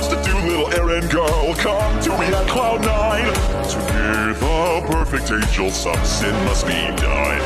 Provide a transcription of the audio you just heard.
To do little errand girl come to me at Cloud Nine? To be the perfect angel, some sin must be done.